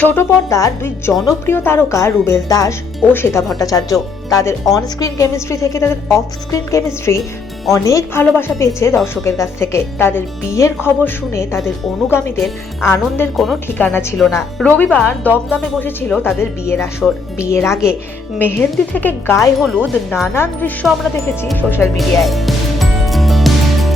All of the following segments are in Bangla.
ছোট পর্দার দুই জনপ্রিয় তারকা রুবেল দাস ও শ্বেতা ভট্টাচার্য। তাদের অন স্ক্রিন কেমিস্ট্রি থেকে তাদের অফ স্ক্রিন কেমিস্ট্রি অনেক ভালোবাসা পেয়েছে দর্শকের কাছ থেকে। তাদের বিয়ের খবর শুনে তাদের অনুগামীদের আনন্দের কোনো ঠিকানা ছিল না। রবিবার দমদমে বসেছিল তাদের বিয়ের আসর। বিয়ের আগে মেহেন্দি থেকে গায়ে হলুদ নানান দৃশ্য আমরা দেখেছি সোশ্যাল মিডিয়ায়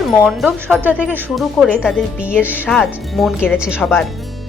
বিয়ের মণ্ডপ সজ্জা থেকে শুরু করে তাদের বিয়ের সাজ মন কেড়েছে সবার।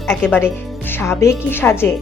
একেবারে সাবেকি সাজে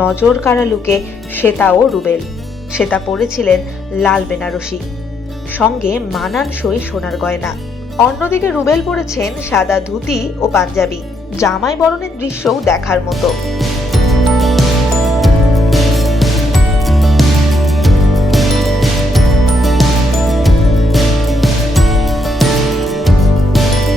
নজর কাড়া লুকে শ্বেতা ও রুবেল। শ্বেতা পরেছিলেন লাল বেনারসি। সঙ্গে মানানসই সোনার গয়না। অন্যদিকে রুবেল পরেছেন সাদা ধুতি ও পাঞ্জাবি। জামাই বরণের দৃশ্যও দেখার মতো।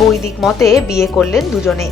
বৈদিক মতে বিয়ে করলেন দুজনে।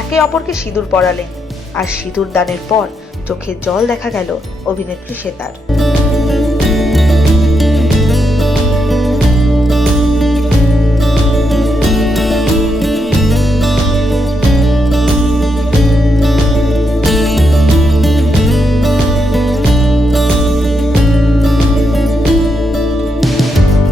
একে অপরকে সিঁদুর পরালেন, আর সিঁদুর দানের পর চোখে জল দেখা গেল অভিনেত্রী শ্বেতার